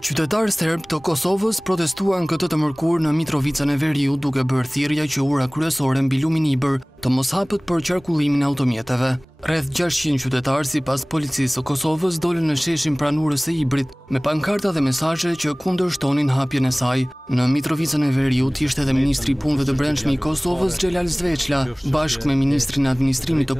Qytetarë serbë të Kosovës protestuan këtë të mërkur në Mitrovicën e Veriut duke bërë thirrje që ura kryesore mbi lumin Ibër të mos hapet për qarkullimin e automjeteve. Rreth 600 qytetarë sipas policisë së Kosovës dolën në sheshin pranë urës së Ibrit me pankarta dhe mesazhe që kundërshtonin hapjen e saj. Në Mitrovicën e Veriut ishte edhe ministri i Punëve të Brendshme i Kosovës, Xhelal Sveçla, bashkë me ministrin e Administrimit të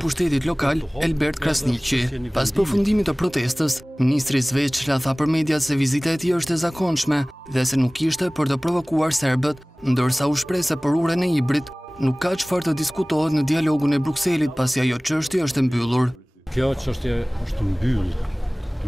Pushtetit Lokal, Elbert Krasniqi. Pas përfundimit të protestës, ministri Sveçla tha për mediat se vizita e tij është e zakonshme dhe se nuk ishte për të provokuar serbët, ndërsa u shpreh se për urën e Ibrit nuk ka çfarë të diskutohet në dialogun e Brukselit pasi ajo çështje është e mbyllur. Kjo çështje është mbyllë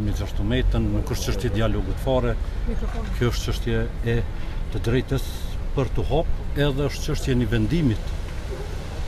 me gjashtu metën, nuk është çështje e dialogut fare, kjo është çështje e të drejtës për t'u hap, edhe është çështje e një vendimit,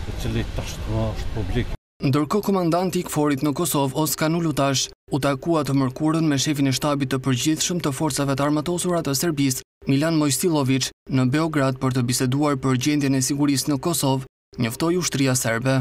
i cili tash të është publik. Ndërkohë komandanti i KFOR-it në Kosovë, Ozkan Ulutash, u takua të mërkurën me shefin e shtabit të përgjithshëm të forcave të armatosura të Serbisë, Milan Mojsiloviq, në Beograd për të biseduar për gjendjen e sigurisë në Kosovë, njoftoi ushtria serbe.